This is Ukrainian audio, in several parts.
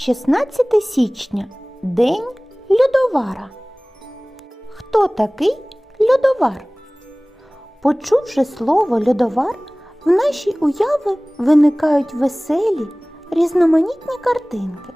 16 січня День льодовара. Хто такий льодовар? Почувши слово льодовар, в нашій уяви виникають веселі, різноманітні картинки.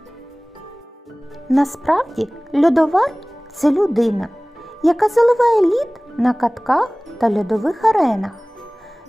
Насправді, льодовар це людина, яка заливає лід на катках та льодових аренах.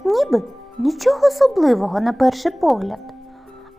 Ніби нічого особливого на перший погляд.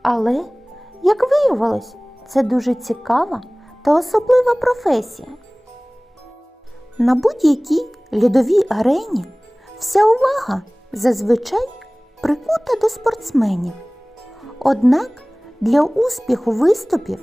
Але, як виявилось, це дуже цікава та особлива професія. На будь-якій льодовій арені вся увага зазвичай прикута до спортсменів. Однак для успіху виступів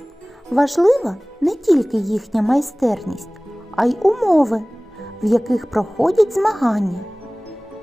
важлива не тільки їхня майстерність, а й умови, в яких проходять змагання.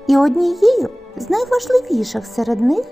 І однією з найважливіших серед них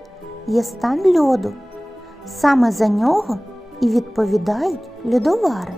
є стан льоду. Саме за нього і відповідають льодовари.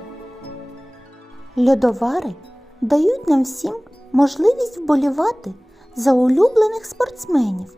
Льодовари дають нам всім можливість вболівати за улюблених спортсменів,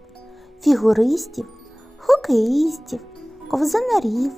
фігуристів, хокеїстів, ковзанарів,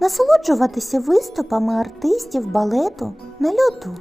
насолоджуватися виступами артистів балету на льоду.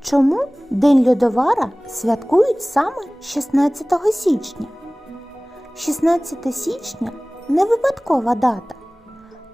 Чому День льодовара святкують саме 16 січня? 16 січня не випадкова дата.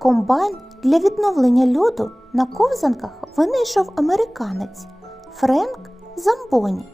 Комбайн для відновлення льоду на ковзанках винайшов американець Френк Замбоні.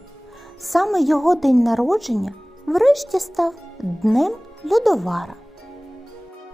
Саме його день народження врешті став Днем льодовара.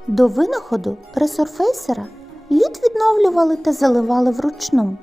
До винаходу ресурфейсера лід відновлювали та заливали вручну.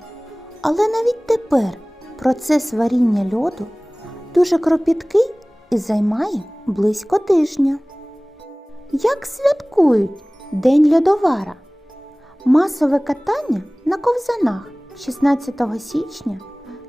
Але навіть тепер процес варіння льоду дуже кропіткий і займає близько тижня. Як святкують День льодовара? Масове катання на ковзанах 16 січня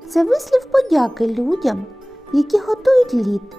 це вислів подяки людям, які готують лід,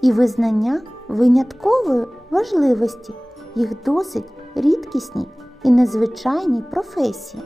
і визнання виняткової важливості їх досить рідкісній і незвичайній професії.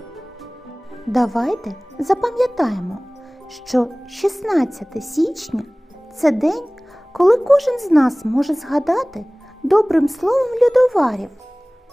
Давайте запам'ятаємо, що 16 січня це день, коли кожен з нас може згадати добрим словом льодоварів,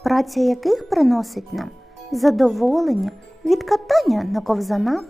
праця яких приносить нам задоволення від катання на ковзанах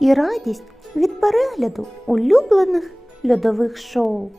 і радість від перегляду улюблених льодових шоу.